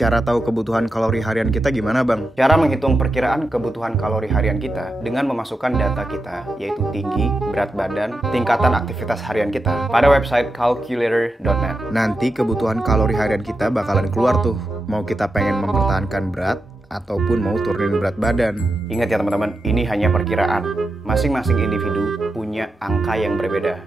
Cara tahu kebutuhan kalori harian kita gimana bang? Cara menghitung perkiraan kebutuhan kalori harian kita dengan memasukkan data kita, yaitu tinggi, berat badan, tingkatan aktivitas harian kita, pada website calculator.net. Nanti kebutuhan kalori harian kita bakalan keluar tuh. Mau kita pengen mempertahankan berat, ataupun mau turunin berat badan. Ingat ya teman-teman, ini hanya perkiraan. Masing-masing individu punya angka yang berbeda.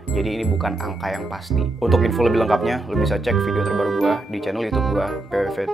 Jadi ini bukan angka yang pasti. Untuk info lebih lengkapnya, lo bisa cek video terbaru gua di channel YouTube gua, PWFit.